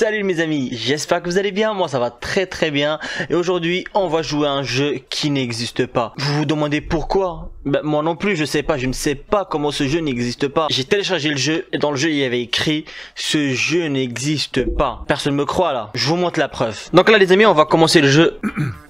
Salut mes amis, j'espère que vous allez bien, moi ça va très très bien et aujourd'hui on va jouer à un jeu qui n'existe pas. Vous vous demandez pourquoi? Ben, Moi non plus je sais pas, je ne sais pas comment ce jeu n'existe pas. J'ai téléchargé le jeu et dans le jeu il y avait écrit ce jeu n'existe pas. Personne me croit là, je vous montre la preuve. Donc là les amis on va commencer le jeu.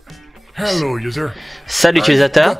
Hello, user. Salut utilisateur,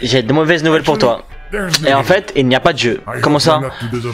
j'ai de mauvaises nouvelles pour toi. Et en fait il n'y a pas de jeu. Comment ça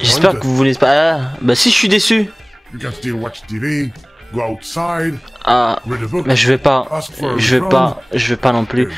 J'espère que vous voulez pas... Ah, bah si je suis déçu. You can still watch TV, go outside, Ah, read a book. mais je vais pas. Je vais pas. Je vais pas non plus.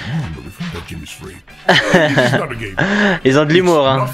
Ils ont de l'humour, hein.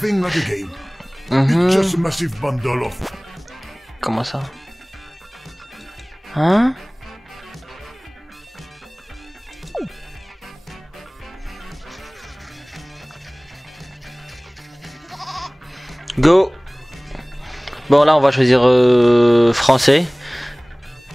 Mhm. Of. Comment ça? Hein? Go Bon là on va choisir euh, français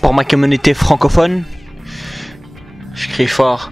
pour ma communauté francophone. Je crie fort.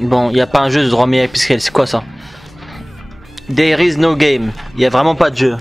Bon, il n'y a pas un jeu de droit meilleur puisqu'elle c'est quoi ça? There is no game. Il n'y a vraiment pas de jeu.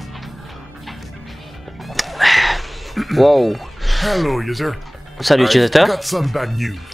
Wow. Hello, user. Salut utilisateur.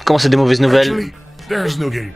Comment c'est des mauvaises nouvelles? Actually, there's no game.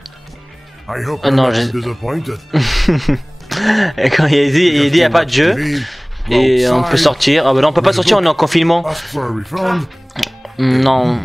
I hope you're non, disappointed. Et Quand il a dit, il a dit il n'y a pas de jeu et on peut sortir. Ah bah non, on peut pas sortir, on est en confinement. Refund. Non,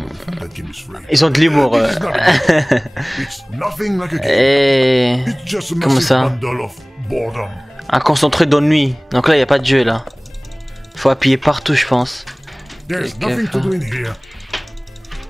ils ont de l'humour. euh. It's not a game. It's nothing like a game. Et It's just a Comment ça un concentré d'ennui. Donc là, il n'y a pas de jeu là. Faut appuyer partout, je pense. There's Okay, nothing to fine. do in here.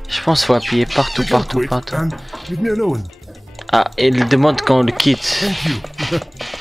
Je pense qu'il faut appuyer partout, partout, partout. and leave me alone. Ah, et il demande quand on le quitte.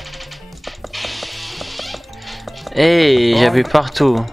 Hey, j'appuie partout.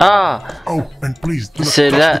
Ah, Oh, please do not C'est là-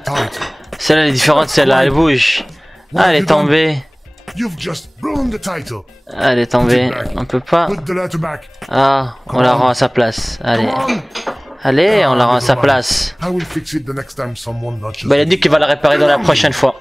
celle-là elle est différente, celle-là elle bouge. Ah, elle est tombée. Ah, elle est tombée. On peut pas. Back. Ah, on la rend à sa place. Allez, allez, on la rend à sa place. Bah, il a dit qu'il va la réparer dans la prochaine fois.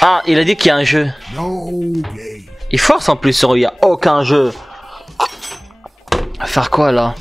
Ah, il a dit qu'il y a un jeu. Il force en plus sur il y a aucun jeu. Faire quoi là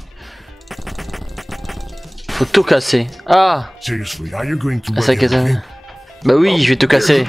Faut tout casser. Ah, Seriously, are you going to ah ça everything? Bah oui, je vais tout casser.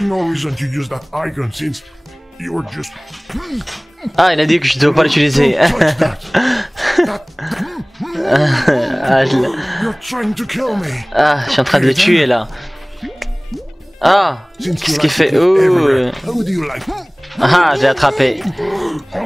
Ah, il a dit que je dois pas l'utiliser. Ah, je, ah, je suis en train de le tuer là. Ah, qu'est-ce qu'il fait like? ah, je l'ai attrapé. Oh,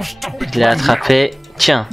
Je l'ai attrapé. Tiens.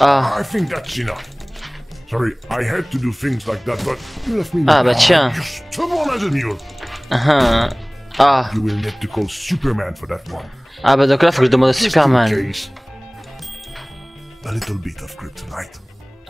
Ah, now. I think that's enough. Sorry, I had to do things like that, but you left me. Ah, bah tiens. A mule. ah, ah, You will need to call Superman for that one. ah bah donc là faut que je demande à Superman. case. A little bit of kryptonite.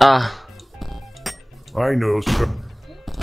Ah, I know, Super.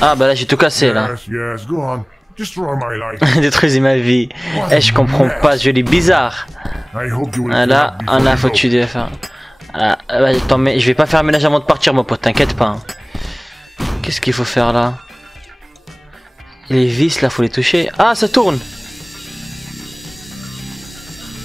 ah bah là j'ai tout cassé là. Yes, yes, go on. Destroy my life. Détruisez ma vie. Eh, je comprends pas il est bizarre. I hope you will. Ah là, clean up ah before là, you faut go. que tu devais faire. Ah, ah, bah, attends, mais je vais pas faire un ménage avant de partir, mon pote, t'inquiète pas. hein. Qu'est-ce qu'il faut faire là? Les vis là, faut les toucher. Ah, ça tourne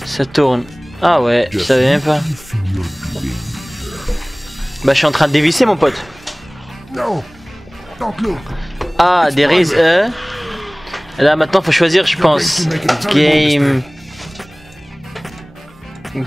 Ça tourne. Ah ouais, je savais même pas. Bah, je suis en train de dévisser, mon pote. Ah, des is euh. Là, maintenant, faut choisir, je pense. Game.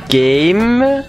Game.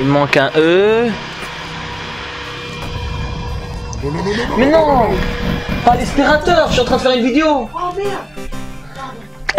Il manque un E. Mais non Pas l'aspirateur, je suis en train de faire une vidéo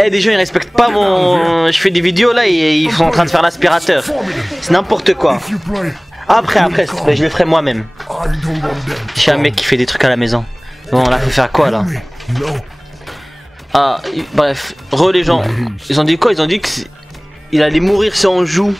Eh des gens ils respectent pas mon... Je fais des vidéos là et ils sont en train de faire l'aspirateur. C'est n'importe quoi. Après, après, bah, je le ferai moi-même. Je suis un mec qui fait des trucs à la maison. Bon là faut faire quoi là? Ah, bref, re les gens. Ils ont dit quoi? Ils ont dit que c'est- il allait mourir si on joue.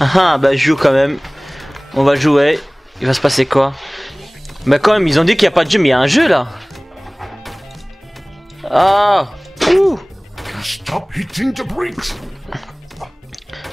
Ah ah, bah je joue quand même. On va jouer. Il va se passer quoi? Bah quand même, ils ont dit qu'il n'y a pas de jeu, mais il y a un jeu là. Ah Ouh.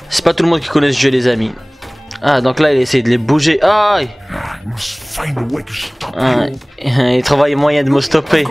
C'est pas tout le monde qui connaît ce jeu les amis. Ah donc là il essaie de les bouger. I must find a way to stop ah. Il travaille moyen de me stopper.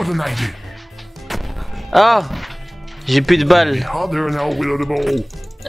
Ah J'ai plus de balles.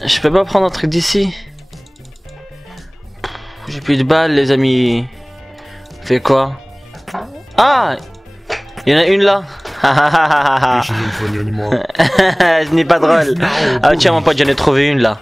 Je peux pas prendre un truc d'ici J'ai plus de balles, les amis. Fait quoi? Ah Il y en a une là. Ce n'est pas drôle. Ah tiens mon pote, j'en ai trouvé une là.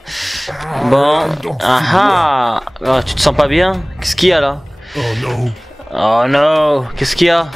Bon. Ah ah Ah, Tu te sens pas bien? Qu'est-ce qu'il y a là? Oh no, Oh non Qu'est-ce qu'il y a?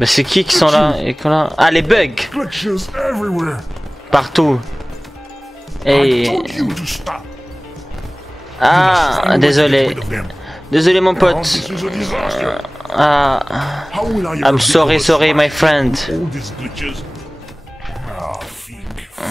Mais c'est qui qui sont là? Ah les bugs. Partout. Et... Ah, désolé. Désolé mon pote. Euh, ah, I'm sorry, sorry my friend.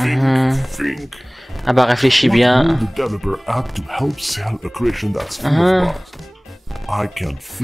Mm-hmm. Ah bah réfléchis bien. Je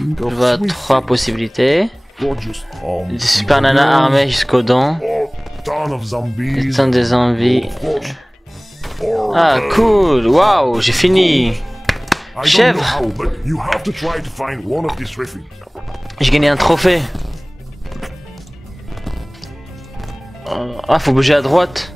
mm-hmm. vois trois possibilités. Des super nanas armées jusqu'aux dents. Des des zombies. Ah, cool. Waouh, j'ai fini. Chèvre. J'ai gagné un trophée. Ah, faut bouger à droite.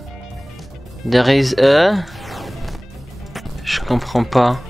There is a... Je comprends pas.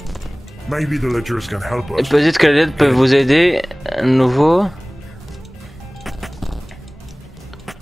Peut-être que les lettres peuvent vous aider. À nouveau.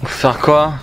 Faut faire quoi?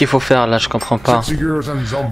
qu'il faut faire là Je comprends pas.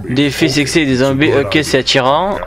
Des fils et des zombies, ok, c'est attirant.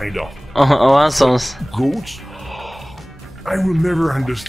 En, un sens.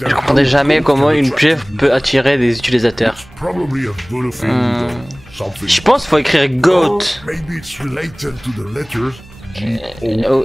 Je comprendrai jamais comment une pieuvre peut attirer des utilisateurs. Hmm. Je pense qu'il faut écrire GOAT.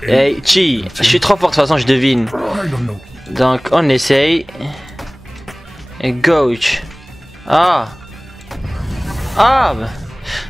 Hey, chi, eh, eh, je suis trop fort de toute façon, je devine. Donc on essaye. Et gauche. Ah. Ah.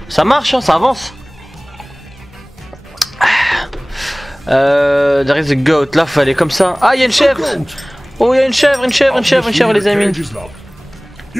Ça marche, hein, ça avance. Ah. Euh, there is a goat, là fallait comme ça. Ah, il y a une chèvre. Oh, il y a une chèvre, une chèvre, une chèvre, une chèvre, les amis.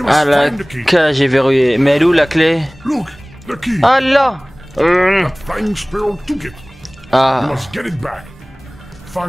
Ah, la cage est verrouillée. Mais elle est où la clé? Ah là. Ah.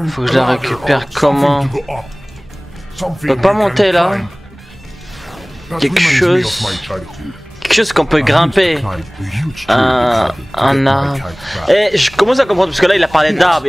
Faut que je la récupère comment? On peut pas monter là. Quelque chose. Quelque chose qu'on peut grimper. Un, un arbre. Et je commence à comprendre parce que là il a parlé d'arbre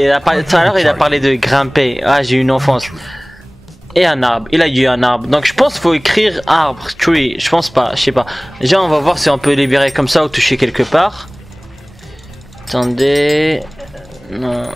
tout à l'heure il a parlé de grimper. Ah j'ai une enfance. Et un arbre. Il a eu un arbre. Donc je pense qu'il faut écrire arbre, tree. Je pense pas, je sais pas. Déjà on va voir si on peut libérer comme ça ou toucher quelque part. Attendez. Non.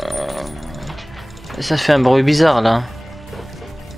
Ça fait un bruit bizarre là.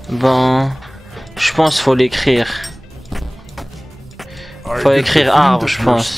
Bon. Je pense faut l'écrire. Faut écrire arbre, je pense.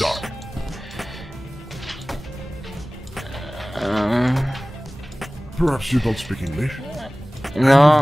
Non.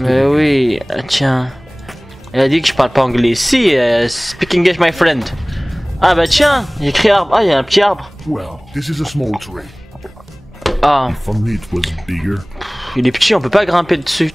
Mais oui, tiens. Elle a dit que je parle pas anglais. Si, speak English, my friend. Ah bah tiens, il écrit arbre. Ah, il y a un petit arbre. Ah. Il est petit, on peut pas grimper dessus.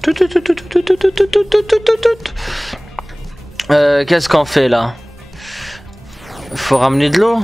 Euh, qu'est-ce qu'on fait là? Faut ramener de l'eau?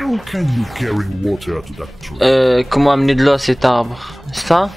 How can you carry water to that tree? Euh, comment amener de l'eau à cet arbre? Ça?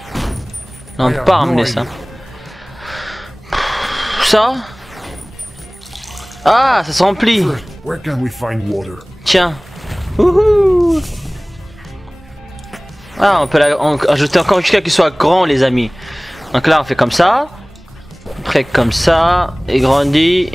Non, on peut pas ramener ça. Ça? Ah, ça se remplit. First, where can we find water? Tiens. Wouhou Ah, on peut la, on- ajouter encore jusqu'à qu'il soit grand, les amis. Donc là, on fait comme ça. Après, comme ça. Et grandit.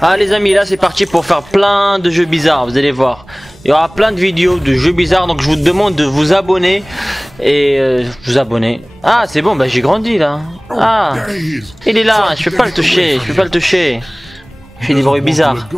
Ah, les amis, là, c'est parti pour faire plein de jeux bizarres. Vous allez voir. Il y aura plein de vidéos de jeux bizarres. Donc, je vous demande de vous abonner. Et euh, vous abonner. Ah, c'est bon, bah j'ai grandi là. Ah, il est là. Je peux pas le toucher. Je peux pas le toucher. Il fait des bruits bizarres.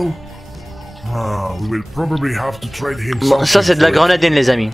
Bon, ça c'est de la grenadine les amis.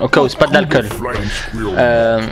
Au cas où c'est pas de l'alcool. Squirrel.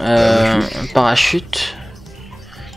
Euh, parachute.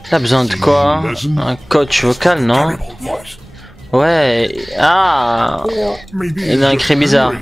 T'as besoin de quoi Un coach vocal, non Ouais. Ah Il a un cri bizarre.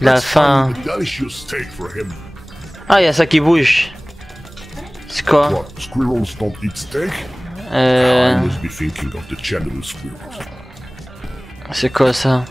La fin. Ah, il y a ça qui bouge. C'est quoi. Euh, C'est quoi ça?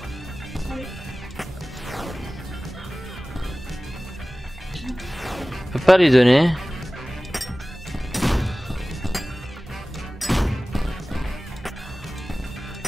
Pas lui donner.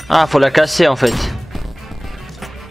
Ah, faut la casser en fait.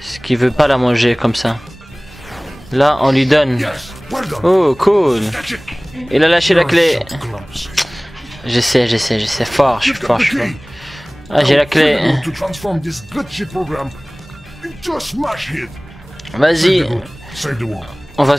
Ce qui veut pas la manger comme ça. Là, on lui donne. Oh, cool. Il a lâché la clé. J'essaie, j'essaie, j'essaie. Fort, je suis fort, je. Ah, j'ai la clé. Vas-y, on va,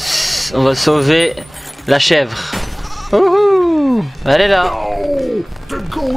on va sauver la chèvre. Wouhou Elle est là.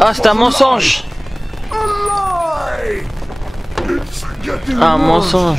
Ah, c'est un mensonge. Un mensonge.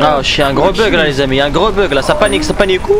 Ah, je suis un gros bug là, les amis. Un gros bug là. Ça panique, ça panique. Ouh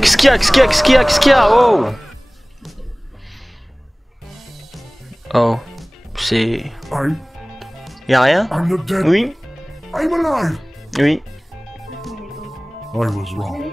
Qu'est-ce qu'il y a Qu'est-ce qu'il y a Qu'est-ce qu'il y a Qu'est-ce qu'il y a? Oh Oh. C'est. I'm, Y a rien? Oui. Oui. I was wrong.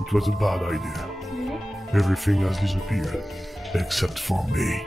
It was a bad idea. Everything has disappeared, except for me.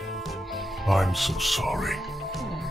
I'm so sorry.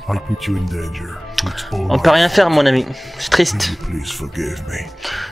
I put you in danger. It's all On peut rien faire, mon ami. C'est triste. Please forgive me?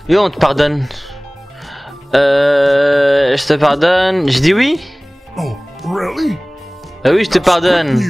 Oui, on te pardonne. Euh. Je te pardonne. Je dis oui Oh, really? Bah oui, je te pardonne.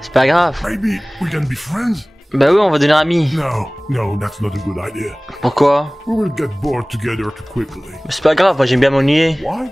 C'est pas grave. Maybe we can be friends? Bah oui, on va devenir amis. No, no, that's not a good idea. Pourquoi? We will get bored together too quickly. C'est pas grave, moi j'aime bien m'ennuyer. Why?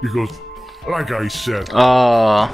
Because, like I said, Oh.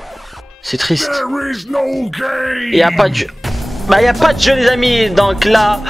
C'est triste. there is no game. Y a pas de jeu. Bah y a pas de jeu les amis, donc là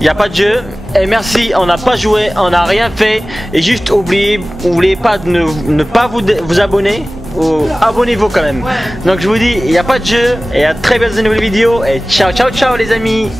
y a pas de jeu. Et merci, on n'a pas joué, on n'a rien fait. Et juste oubliez, oubliez pas de ne, ne pas vous, vous abonner. Ou abonnez-vous quand même. Donc je vous dis, il n'y a pas de jeu. Et à très bientôt dans une nouvelle vidéo. Et ciao ciao ciao les amis.